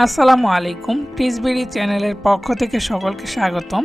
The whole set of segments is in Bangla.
আসসালামু আলাইকুম, টিসবিডি চ্যানেলের পক্ষ থেকে সকলকে স্বাগতম।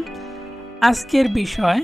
আজকের বিষয়,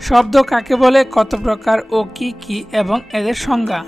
শব্দ কাকে বলে, কত প্রকার ও কি কি এবং এদের সংজ্ঞা।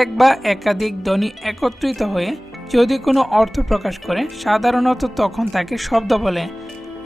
এক বা একাধিক ধ্বনি একত্রিত হয়ে যদি কোনো অর্থ প্রকাশ করে, সাধারণত তখন তাকে শব্দ বলে।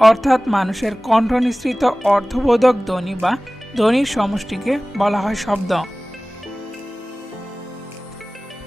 অর্থাৎ মানুষের কণ্ঠ নিঃসৃত অর্থবোধক ধ্বনি বা ধ্বনির সমষ্টিকে বলা হয় শব্দ।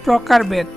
প্রকারভেদ।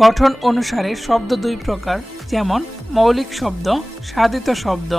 গঠন অনুসারে শব্দ দুই প্রকার, যেমন মৌলিক শব্দ, সাধিত শব্দ।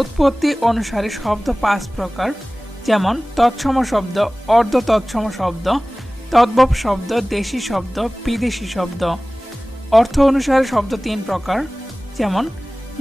উৎপত্তি অনুসারে শব্দ পাঁচ প্রকার, যেমন তৎসম শব্দ অর্ধ তৎসম শব্দ, তদ্ভব শব্দ, দেশি শব্দ, বিদেশি শব্দ। অর্থ অনুসারে শব্দ তিন প্রকার, যেমন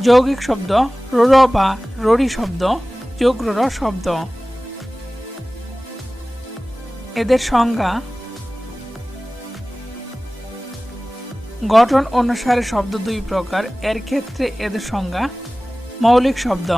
যৌগিক শব্দ রুর বা রড়ি শব্দ যোগরুর শব্দ। এদের সংজ্ঞা গঠন অনুসারে শব্দ দুই প্রকার। এর ক্ষেত্রে এদের সংজ্ঞা মৌলিক শব্দ।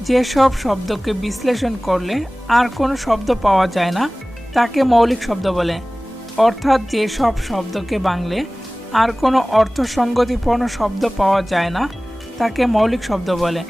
যেসব শব্দকে বিশ্লেষণ করলে আর কোনো শব্দ পাওয়া যায় না, তাকে মৌলিক শব্দ বলে। অর্থাৎ যেসব শব্দকে বাংলে আর কোনো অর্থসঙ্গতিপূর্ণ শব্দ পাওয়া যায় না, তাকে মৌলিক শব্দ বলে।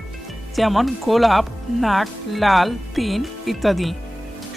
যেমন গোলাপ, নাক, লাল, তিন ইত্যাদি।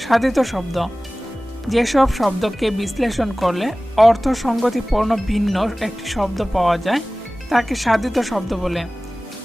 সাধিত শব্দ। যেসব শব্দকে বিশ্লেষণ করলে অর্থসঙ্গতিপূর্ণ ভিন্ন একটি শব্দ পাওয়া যায়, তাকে সাধিত শব্দ বলে।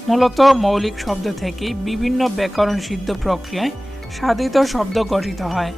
মূলত মৌলিক শব্দ থেকেই বিভিন্ন ব্যাকরণ সিদ্ধ প্রক্রিয়ায় সাধিত শব্দ গঠিত হয়।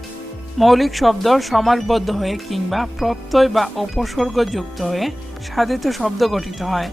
মৌলিক শব্দ সমাসবদ্ধ হয়ে কিংবা প্রত্যয় বা উপসর্গ যুক্ত হয়ে সাধিত শব্দ গঠিত হয়।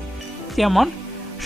যেমন,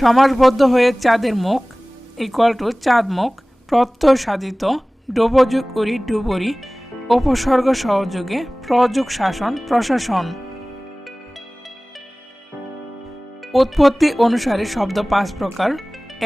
সমাসবদ্ধ হয়ে চাঁদের মুখ ইকুয়াল টু চাঁদ মুখ প্রত্যয় সাধিত ডুবযুগ উড়ি ডুবুরি, উপসর্গ সহযোগে প্রযোগ শাসন, প্রশাসন। উৎপত্তি অনুসারে শব্দ পাঁচ প্রকার।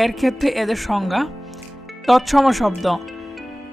এর ক্ষেত্রে এদের সংজ্ঞা তৎসম শব্দ।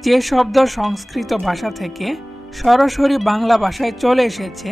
যে শব্দ সংস্কৃত ভাষা থেকে সরাসরি বাংলা ভাষায় চলে এসেছে,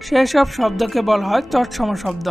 সেসব শব্দকে বলা হয় তৎসম শব্দ।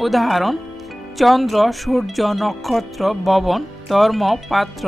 উদাহরণ, চন্দ্র, সূর্য, নক্ষত্র, ভবন, ধর্ম, পাত্র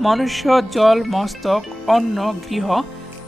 মনুষ্য, জল, মস্তক, অন্ন, গৃহ,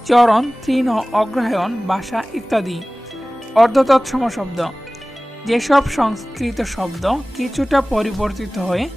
চরণ, তৃণ, অগ্রহায়ণ ভাষা ইত্যাদি। অর্ধতৎসম শব্দ। যেসব সংস্কৃত শব্দ কিছুটা পরিবর্তিত হয়ে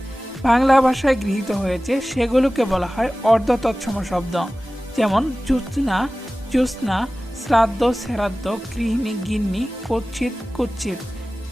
বাংলা ভাষায় গৃহীত হয়েছে, সেগুলোকে বলা হয় অর্ধতৎসম শব্দ। যেমন, জ্যোৎস্না জ্যোৎস্না, শ্রাদ্ধ শ্রাদ্ধ, গৃহিণী, গিন্নি, কুচ্ছিত কুচ্ছিত।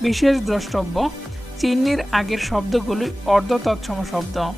বিশেষ দ্রষ্টব্য, চিহ্নির আগের শব্দগুলি অর্ধতৎসম শব্দ।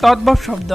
তদ্ভব শব্দ।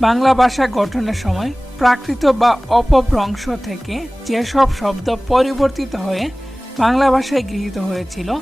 বাংলা ভাষা গঠনের সময় প্রাকৃত বা অপভ্রংশ থেকে যেসব শব্দ পরিবর্তিত হয়ে বাংলা ভাষায় গৃহীত হয়েছিল,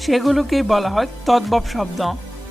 সেগুলোকেই বলা হয় তদ্ভব শব্দ।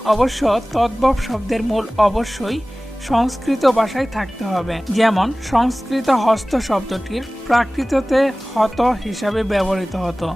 অবশ্য তদ্ভব শব্দের মূল অবশ্যই সংস্কৃত ভাষায় থাকতে হবে। যেমন, সংস্কৃত হস্ত শব্দটির প্রাকৃততে হত হিসাবে ব্যবহৃত হতো।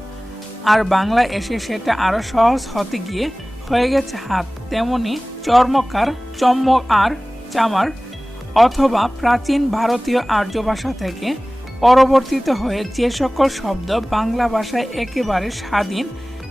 আর বাংলা এসে সেটা আরও সহজ হতে গিয়ে হয়ে গেছে হাত। তেমনি চর্মকার চম্মক আর চামার অথবা প্রাচীন ভারতীয় আর্য ভাষা থেকে পরবর্তিত হয়ে যে সকল শব্দ বাংলা ভাষায় একেবারে স্বাধীন,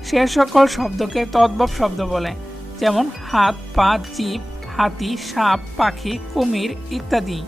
সে সকল শব্দকে তদ্ভব শব্দ বলে। যেমন হাত, পা জীব হাতি, সাপ, পাখি, কুমির ইত্যাদি।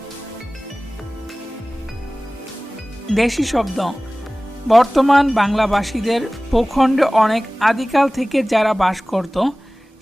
দেশি শব্দ। বর্তমান বাংলাভাষীদের ভূখণ্ডে অনেক আদিকাল থেকে যারা বাস করত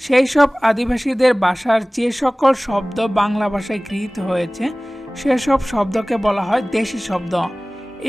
সেই সব আদিবাসীদের ভাষার যে সকল শব্দ বাংলা ভাষায় গৃহীত হয়েছে, সেসব শব্দকে বলা হয় দেশি শব্দ।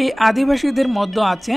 এই আদিবাসীদের মধ্যে আছে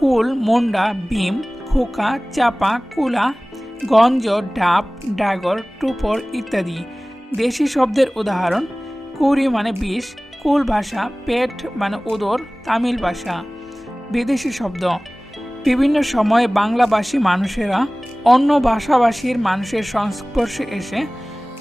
কুল, মুন্ডা, ভীম, খোকা, চাপা, কুলা, গঞ্জ, ডাব, ডাগর, টুপর ইত্যাদি। দেশি শব্দের উদাহরণ, কুরি মানে বিষ, কুল ভাষা, পেট মানে উদর, তামিল ভাষা। বিদেশি শব্দ, বিভিন্ন সময়ে বাংলাভাষী মানুষেরা অন্য ভাষাভাষীর মানুষের সংস্পর্শে এসে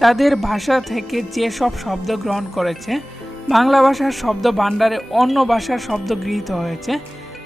তাদের ভাষা থেকে যে সব শব্দ গ্রহণ করেছে, বাংলা ভাষার শব্দ ভাণ্ডারে অন্য ভাষার শব্দ গৃহীত হয়েছে,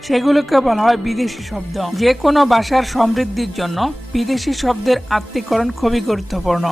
সেগুলোকে বলা হয় বিদেশি শব্দ। যে কোনো ভাষার সমৃদ্ধির জন্য বিদেশি শব্দের আত্মীকরণ খুবই গুরুত্বপূর্ণ,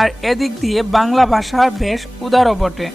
আর এদিক দিয়ে বাংলা ভাষা বেশ উদারও বটে।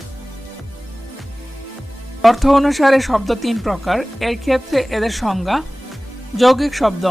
অর্থ অনুসারে শব্দ তিন প্রকার, এর ক্ষেত্রে এদের সংজ্ঞা যৌগিক শব্দ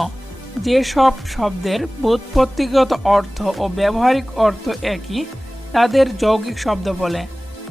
যে সব শব্দের ব্যুৎপত্তিগত অর্থ ও ব্যবহারিক অর্থ একই, তাদের যৌগিক শব্দ বলে।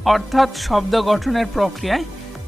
অর্থাৎ শব্দ গঠনের প্রক্রিয়ায়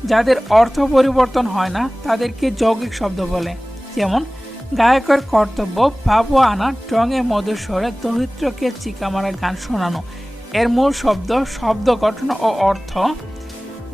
যাদের অর্থ পরিবর্তন হয় না, তাদেরকে যৌগিক শব্দ বলে। যেমন, গায়কের কর্তব্য বাবু আনা, টঙে মধুর স্বরে দরিদ্রকে চিকা মারা গান শোনানো। এর মূল শব্দ শব্দ গঠন ও অর্থ।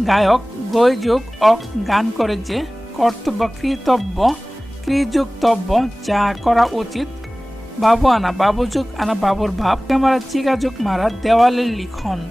গায়ক গৈযুগ অক গান করে যে কর্তব্য কৃতব্য কৃযুক্তব্য যা করা উচিত। বাবু আনা, বাবুযুগ আনা, বাবুর ভাব ক্যামেরা চিকাযুগ মারা দেওয়ালের লিখন।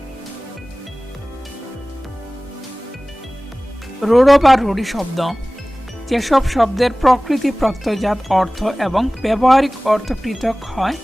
রূঢ় বা রূঢ়ি শব্দ। যেসব শব্দের প্রকৃতি প্রত্যয়জাত অর্থ এবং ব্যবহারিক অর্থ পৃথক হয়,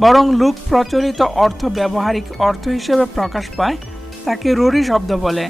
বরং লোক প্রচলিত অর্থ ব্যবহারিক অর্থ হিসেবে প্রকাশ পায়, তাকে রূঢ়ি শব্দ বলে।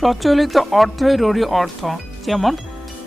প্রচলিত অর্থই রূঢ়ি অর্থ, যেমন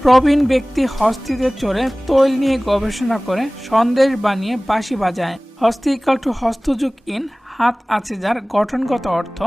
প্রবীণ ব্যক্তি হস্তিতে চড়ে তৈল নিয়ে গবেষণা করে সন্দেশ বানিয়ে বাঁশি বাজায়। হস্তি ইকাল টু হস্তযুগ ইন হাত আছে যার গঠনগত অর্থ,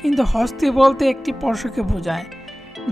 কিন্তু হস্তি বলতে একটি পশুকে বোঝায়।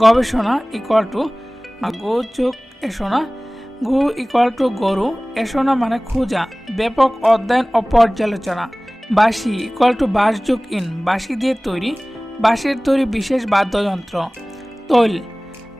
গবেষণা ইকুয়াল টু গো যোগ এসোনা গু ইকুয়াল টু গরু এসোনা মানে খুঁজা, ব্যাপক অধ্যয়ন ও পর্যালোচনা। বাঁশি ইকুয়াল টু বাঁশ যোগ ইন বাঁশি দিয়ে তৈরি, বাঁশের তৈরি বিশেষ বাদ্যযন্ত্র। তৈল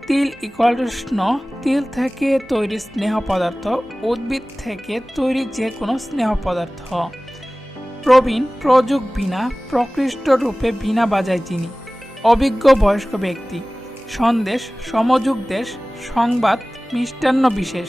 তিল ইকুয়াল টু স্নো, তিল থেকে তৈরি স্নেহ পদার্থ, উদ্ভিদ থেকে তৈরি যে কোনো স্নেহ পদার্থ। প্রবীণ, প্রযোগ বিনা, প্রকৃষ্ট রূপে বিনা বাজায় যিনি। অভিজ্ঞ বয়স্ক ব্যক্তি। সন্দেশ, সমযুগ দেশ, সংবাদ, মিষ্টান্ন বিশেষ।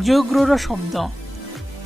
যুগরূঢ় শব্দ।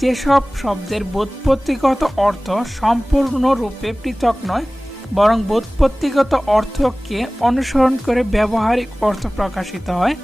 যেসব শব্দের বোৎপত্তিগত অর্থ সম্পূর্ণরূপে পৃথক নয় বরং বোৎপত্তিগত অর্থকে অনুসরণ করে ব্যবহারিক অর্থ প্রকাশিত হয়,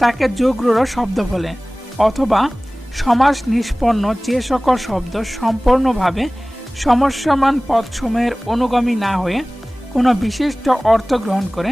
তাকে যুগরূঢ় শব্দ বলে, অথবা সমাস নিষ্পন্ন যে সকল শব্দ সম্পূর্ণভাবে সমস্যামান পদসমূহের অনুগামী না হয়ে কোনো বিশিষ্ট অর্থ গ্রহণ করে,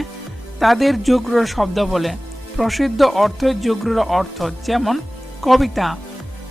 তাদের যুগ্র শব্দ বলে, প্রসিদ্ধ অর্থের যুগ্র অর্থ যেমন কবিতা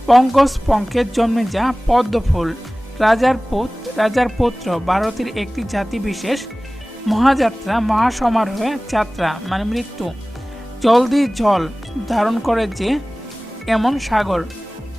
পঙ্কজ পঙ্কের জন্মে যা পদ্মফুল, রাজার পুত রাজার পুত্র, ভারতের একটি জাতি বিশেষ, মহাযাত্রা, মহাসমারোহে যাত্রা মানে মৃত্যু। জলদি জল ধারণ করে যে এমন সাগর।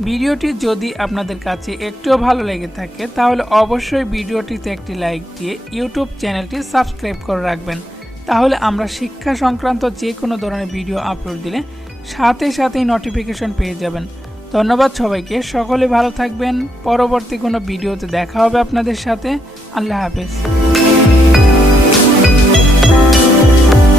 ভিডিওটি যদি আপনাদের কাছে একটুও ভালো লেগে থাকে, তাহলে অবশ্যই ভিডিওটিতে একটি লাইক দিয়ে ইউটিউব চ্যানেলটি সাবস্ক্রাইব করে রাখবেন। তাহলে আমরা শিক্ষা সংক্রান্ত যে কোনো ধরনের ভিডিও আপলোড দিলে সাথে সাথেই নোটিফিকেশন পেয়ে যাবেন। ধন্যবাদ সবাইকে। সকলে ভালো থাকবেন। পরবর্তী কোনো ভিডিওতে দেখা হবে আপনাদের সাথে। আল্লাহ হাফেজ।